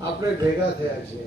આપણે ભેગા થયા છીએ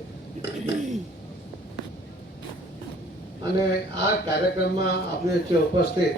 અને આ કાર્યક્રમમાં આપણે વચ્ચે ઉપસ્થિત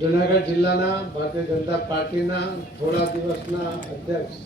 જુનાગઢ જિલ્લાના ભારતીય જનતા પાર્ટીના થોડા દિવસના અધ્યક્ષ.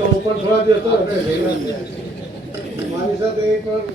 હું થોડા દિવસ આપણે ભેગા થયા મારી સાથે પણ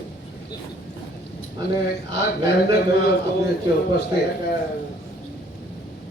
અને આ કાર્યક્રમમાં આપણે ઉપસ્થિત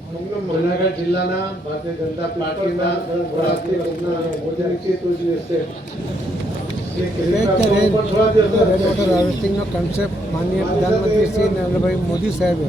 જુનાગઢ જિલ્લાના ભારતીય જનતા પાર્ટીના થોડા દિવસના નિશ્ચિત જે છે વોટર હાર્વેસ્ટિંગનો કન્સેપ્ટ માનનીય પ્રધાનમંત્રી શ્રી નરેન્દ્રભાઈ મોદી સાહેબે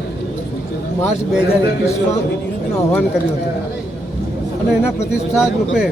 માર્ચ બે હજાર એકવીસમાં એનું આહવાન કર્યું હતું. અને એના પ્રતિષ્ઠા રૂપે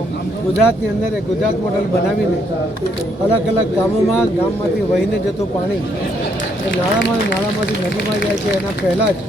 ગુજરાતની અંદર એક ગુજરાત મોડલ બનાવીને અલગ અલગ ગામોમાં ગામમાંથી વહીને જતું પાણી એ નાળામાં નાળામાંથી નદીમાં જાય છે. એના પહેલાં જ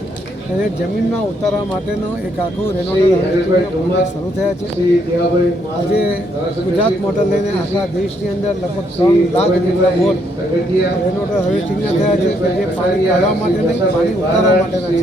એને જમીનમાં ઉતારવા માટેનો એક આખું રેનોવેશન શરૂ થયા છે. આજે ગુજરાત મોડલ લઈને આખા દેશની અંદર લગભગ ત્રણ લાખ જેટલા બોર રેનોવેટર હાર્વેસ્ટિંગના થયા છે કે જે પાણી કાઢવા માટે નહીં પાણી ઉતારવા માટેના છે.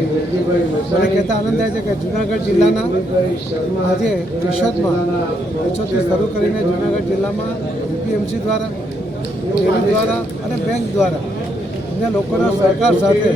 મને કહેતા આનંદ થાય છે કે જુનાગઢ જિલ્લાના આજે રિશ્વતમાં કેશોદથી શરૂ કરીને જુનાગઢ જિલ્લામાં યુપીએમસી દ્વારા દ્વારા અને બેંક દ્વારા અન્ય લોકોના સહકાર સાથે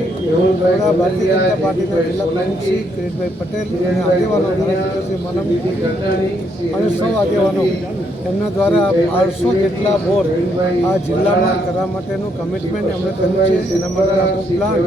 ભારતીય જનતા પાર્ટીના જિલ્લા પ્રમુખશ્રી કિરીટભાઈ પટેલ અને આગેવાનો ધારાસભ્યશ્રી માનવ અને સૌ આગેવાનો એમના દ્વારા બારસો જેટલા બોર આ જિલ્લામાં કરવા માટેનું કમિટમેન્ટ એમણે કર્યું છે. એના માટે આખો પ્લાન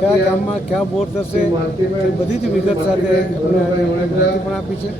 કયા ગામમાં ક્યાં બોર થશે એ બધી જ વિગત સાથે એમણે પણ આપી છે.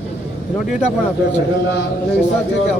એનો ડેટા પણ આપ્યો છે. અને વિશ્વાસ છે કે